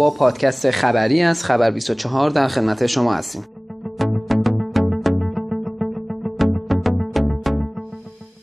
با پادکست خبری از خبر 24 در خدمت شما هستیم.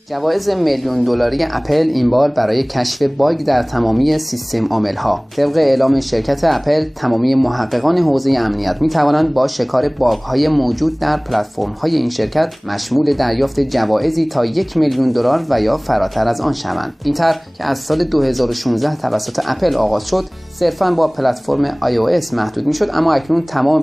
جوایز میلیون دلاری اپل این بار برای کشف باگ در تمامی سیستم عاملها. طبق اعلام شرکت اپل تمامی محققان حوزه امنیت می توانند با شکار باگ های موجود در پلتفرم های این شرکت مشمول دریافت جوایزی تا یک میلیون دلار و یا فراتر از آن شوند. این طرح که از سال 2016 توسط اپل آغاز شد صرفا با پلتفرم iOS محدود می شد اما اکنون تمام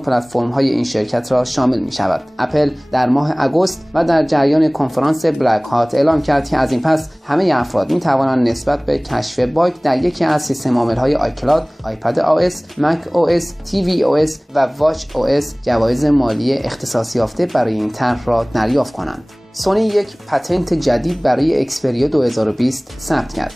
پلتفرم های این شرکت را شامل می شود اپل در ماه آگوست و در جریان کنفرانس Black Hat اعلام کرد که از این پس همه افراد می توانند نسبت به کشف باگ در یکی از سیستم عامل های آیکلاد، آیپد OS، مک OS، تیوی OS و واچ OS جوایز مالی اختصاصی یافته برای این طرح را دریافت کنند. سونی یک patent جدید برای اکسپریا 2020 ثبت کرد.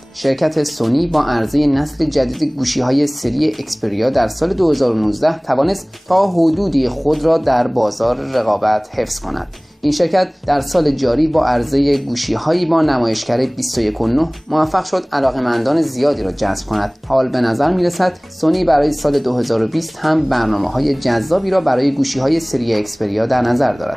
شرکت سونی با عرضه نسل جدید گوشی های سری اکسپریا در سال 2019 توانست تا حدودی خود را در بازار رقابت حفظ کند. این شرکت در سال جاری با عرضه گوشی هایی با نمایشگر 21.9 موفق شد علاقمندان زیادی را جذب کند. حال به نظر می رسد سونی برای سال 2020 هم برنامه های جذابی را برای گوشی های سری اکسپریا در نظر دارد.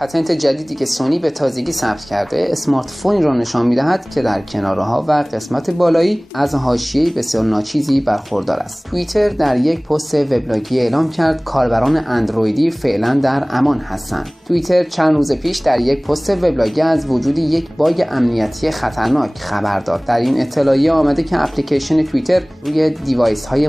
patent جدیدی که سونی به تازگی ثبت کرده smartphone ی را نشان می دهد که در کناره ها و قسمت بالایی از حاشیه بسیار ناچیزی برخوردار است. توییتر در یک پست وبلاگی اعلام کرد کاربران اندرویدی فعلا در امان هستند. توییتر چند روز پیش در یک پست وبلاگی از وجود یک باگ امنیتی خطرناک خبر داد. در این اطلاعیه آمده که اپلیکیشن توییتر روی device های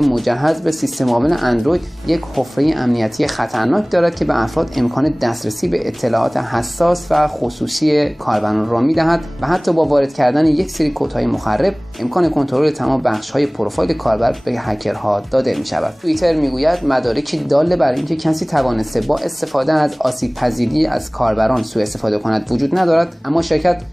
مجهز به سیستم عامل اندروید یک حفره امنیتی خطرناک دارد که به افراد امکان دسترسی به اطلاعات حساس و خصوصی کاربران را می‌دهد و حتی با وارد کردن یک سری کدهای مخرب امکان کنترل تمام بخش های پروفایل کاربر به هکرها داده می شود توییتر می‌گوید مدارکی داله بر اینکه کسی توانسته با استفاده از آسیب پذیری از کاربران سوء استفاده کند وجود ندارد اما شرکت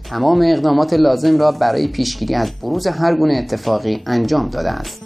تمام اقدامات لازم را برای پیشگیری از بروز هر گونه اتفاقی انجام داده است.